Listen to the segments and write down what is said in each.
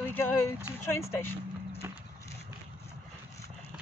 Here we go to the train station.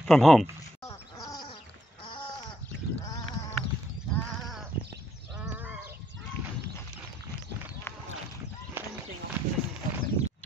From home.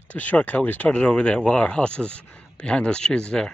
It's a shortcut. We started over there. Well, our house is behind those trees there.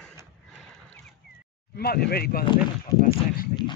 We might be ready by the 11 o'clock bus actually.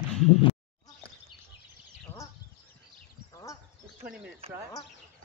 It's 20 minutes, right?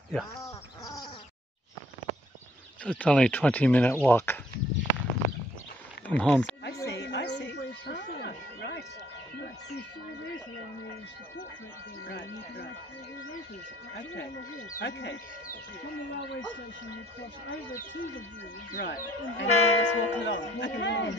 Yeah. So it's only a 20 minute walk from home. I see, I see. Ah, right. Right, see four rows along there is the portrait building. Right, and you can right. have four rivers. Okay, On the wall. So Okay, From the railway station, you cross over to the bridge. right. And And then just walk along.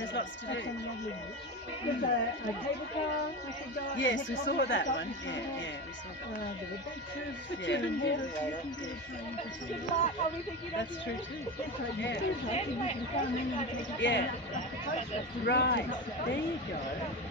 Walk Okay, along. there's lots to That's do. a lovely walk. There's a, a cable car, I think, Yes, we saw that one. Yeah, yeah, we saw it. that. Uh, there were benches, Yeah. you can get a, you can get a train to see it. That's true too. Yes, so you Yeah. do that, and you can come in and take a train Yeah. up- up the coast, up to- Right, there you go.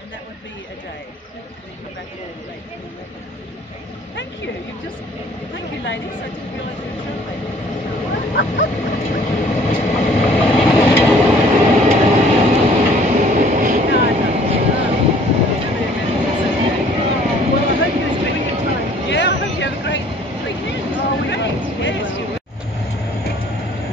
And that would be a day. And then come back all late. Thank you. You just thank you, ladies. I didn't realise you were travelling. No,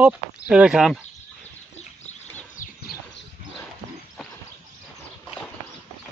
Oh, here they come.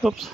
Oops.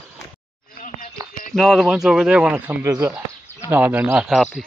No, the ones over there want to come visit. No, they're not happy.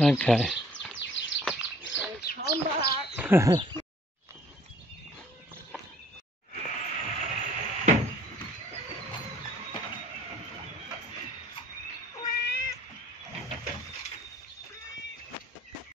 Okay. Come back.